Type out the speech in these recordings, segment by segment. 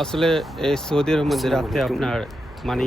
আসলে এই সৌদি আরবের মধ্যে রাতে আপনার মানে।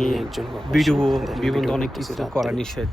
ভিডিও বিভিন্ন অনেক কিছু। করা নিষেধ।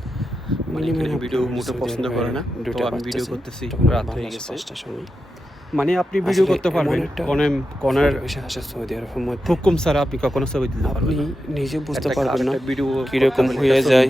মানে ভিডিও আপনার মোটো পছন্দ করে না। তো আমি ভিডিও করতেছি রাত হয়ে গেছে। মানে আপনি ভিডিও করতে পারবেন। কোন কোনের সৌদি আরবের মধ্যে। হুকুম ছাড়া আপনি কখনো ছবি দিতে পারবেন না। নিজে বুঝতে পারবেন না ভিডিও কীরকম হয়ে যায়।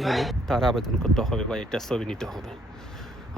তার আবেদন করতে হবে বা এটা ছবি নিতে হবে।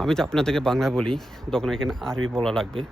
আমি তো আপনাদেরকে বাংলা বলি তখন এখানে আরবি বলা লাগবে।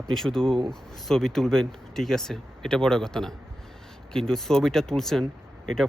আপনি শুধু ছবি তুলবেন, ঠিক আছে, এটা বড় কথা না। কিন্তু ছবিটা তুলছেন, এটা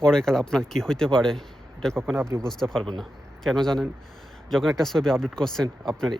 পরে কাল আপনার কি হইতে পারে, এটা কখনো আপনি বুঝতে পারবেন না। কেন জানেন? যখন একটা ছবি আপলোড করছেন, আপনার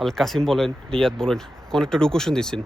আল কাসিম বলেন, রিয়াদ বলেন, কোন একটা লোকেশন দিচ্ছেন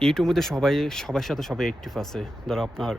ইউটিউবের মধ্যে সবাই, সবার সাথে সবাই অ্যাক্টিভ আছে। ধরো আপনার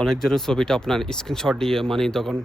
অনেকজনের ছবিটা আপনার স্ক্রিনশট দিয়ে মানে তখন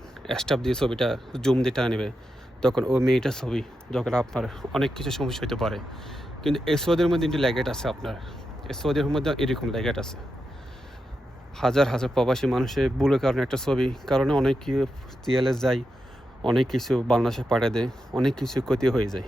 স্টাফ দিয়ে ছবিটা জুম দিয়ে টানে নেবে। তখন ওই মেয়েটা ছবি, যখন আপনার অনেক কিছু সমস্যা হতে পারে। কিন্তু এসওয়াদের মধ্যে একটি ল্যাগেট আছে আপনার। এসওয়াদের মধ্যে এরকম ল্যাগেট আছে। হাজার হাজার প্রবাসী মানুষের ভুলের কারণে একটা ছবি, কারণে অনেক কিছু যায়, অনেক কিছু বাংলাদেশে পাঠিয়ে দেয়, অনেক কিছু ক্ষতি হয়ে যায়।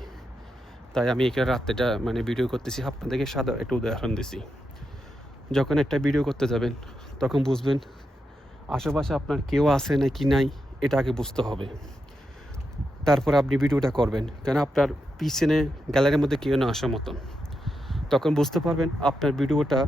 তাই আমি এখানে রাত্রেটা মানে ভিডিও করতেছি, আপনাদেরকে সাদা একটা উদাহরণ দিছি। যখন একটা ভিডিও করতে যাবেন, তখন বুঝবেন আশেপাশে আপনার কেউ আছে না কি নাই, এটা আগে বুঝতে হবে। তারপর আপনি ভিডিওটা করবেন। কেন আপনার পিছনে গ্যালারির মধ্যে কেউ না আসার মতন। তখন বুঝতে পারবেন আপনার ভিডিওটা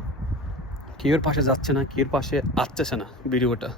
কেউর পাশে যাচ্ছে না, কেউর পাশে আসতেছে না ভিডিওটা।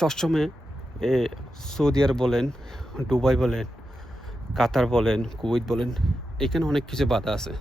সবসময়, এ, সৌদি আরব বলেন, দুবাই বলেন, কাতার বলেন, কুয়েত বলেন, এখানে অনেক কিছু বাধা আছে।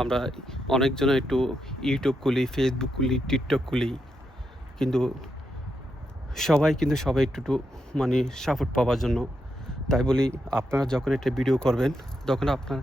আমরা অনেকজন একটু ইউটিউব খুলি ফেসবুক খুলি টিকটক খুলি, কিন্তু সবাই কিন্তু সবাই একটু একটু মানে সাপোর্ট পাওয়ার জন্য। তাই বলি, আপনারা যখন একটা ভিডিও করবেন, তখন আপনার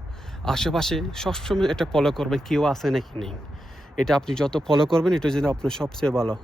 আশেপাশে সবসময় এটা ফলো করবেন, কেউ আছে নাকি নেই। এটা আপনি যত ফলো করবেন, এটা জন্য আপনার সবচেয়ে ভালো।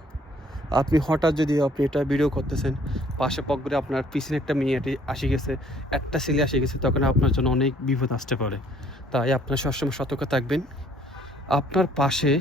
আপনি হঠাৎ যদি আপনি এটা ভিডিও করতেছেন, পাশে পকরে আপনার পিছনে একটা মেয়ে আসে গেছে, একটা ছেলে আসে গেছে, তখন আপনার জন্য অনেক বিপদ আসতে পারে। তাই আপনার সবসময় সতর্ক থাকবেন। আপনার পাশে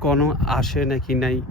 কোনো আসে নাকি নাই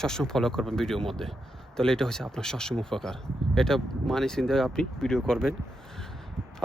সবসময় ফলো করবেন ভিডিওর মধ্যে। তাহলে এটা হচ্ছে আপনার সবসময় উপকার। এটা মানে চিন্তা আপনি ভিডিও করবেন।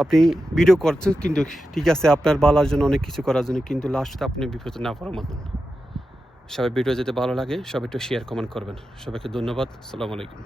আপনি ভিডিও করছেন কিন্তু ঠিক আছে, আপনার বালার জন্য অনেক কিছু করার জন্য, কিন্তু লাস্টে আপনি বিপদ না পড়ার মতন। সবাই ভিডিও যেতে ভালো লাগে, সবাই একটু শেয়ার কমেন্ট করবেন। সবাইকে ধন্যবাদ। সালাম আলাইকুম।